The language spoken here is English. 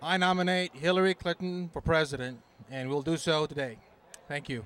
I nominate Hillary Clinton for president, and we'll do so today. Thank you.